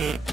Mm-hmm.